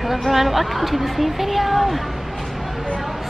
Hello everyone, welcome to this new video.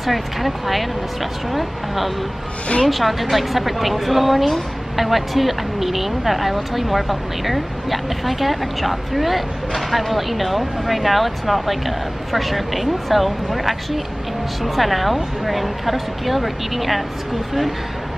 Sorry, it's kind of quiet in this restaurant. Um, me and Sean did like separate things in the morning. I went to a meeting that I will tell you more about later. Yeah, if I get a job through it, I will let you know. But right now, it's not like a for sure thing. So we're actually in Shinsa now. We're in Garosugil. We're eating at school food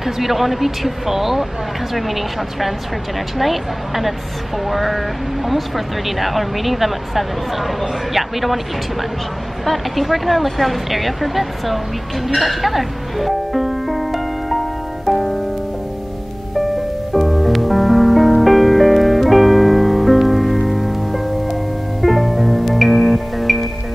because we don't want to be too full because we're meeting Sean's friends for dinner tonight and it's for almost 4.30 now. I'm meeting them at 7 so yeah, we don't want to eat too much. But I think we're going to look around this area for a bit so we can do that together.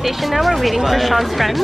Station now. We're waiting for Sean's friends.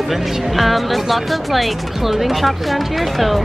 Um, there's lots of like clothing shops around here, so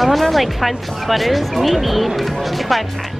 I want to like find some sweaters, maybe if I can.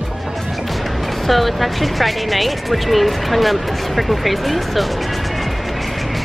So it's actually Friday night, which means Gangnam is freaking crazy. So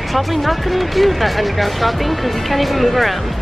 probably not gonna do that underground shopping because you can't even move around.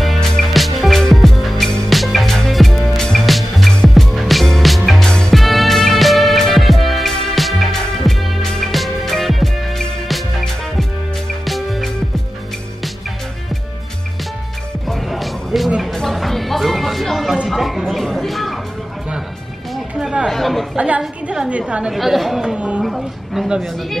아니 안 괜찮았네 다 하나 음, 농담이었는데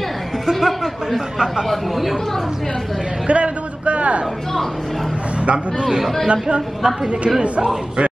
그 다음에 누구 줄까? 남편 주세요. 남편? 남편 이제 결혼했어? 네.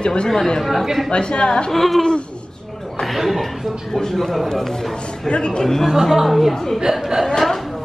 이제 오신만해요 마샤 여기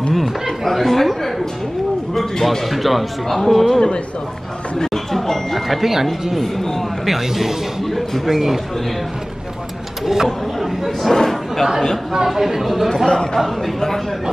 음. 와 진짜 맛있어. 오 진짜 맛있어 아, 달팽이 아니지. 달팽이 아니지. 굴팽이. 야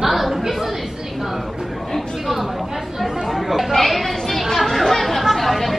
나는 웃길 수도 있으니까 웃기거나 막 이렇게 할 수도 있어 내일은 쉬니까 평소에 같이 알려줘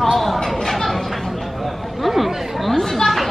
어 음. 수작이가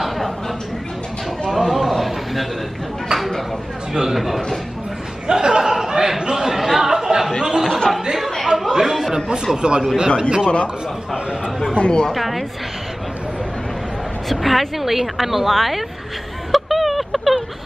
저는 버스가 없어가지고. 야 이거 봐라. 황보가. Guys, surprisingly, I'm alive.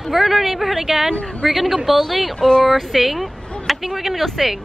we're in our neighborhood again. We're gonna go bowling or sing. I think we're gonna go sing.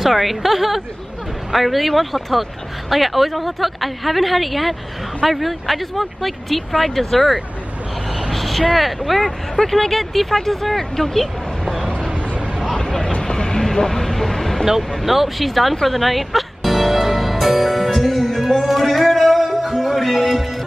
Sorry. I really want hot dog. Like I always want hot dog. I haven't had it yet. I really, I just want like deep fried dessert. Shit, where, where can I get deep fried dessert? Yogi? Nope, nope, she's done for the night.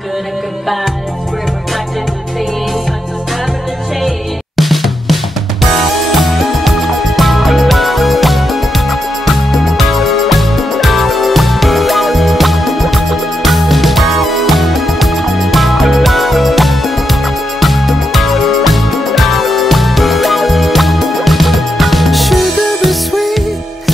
Good goodbye.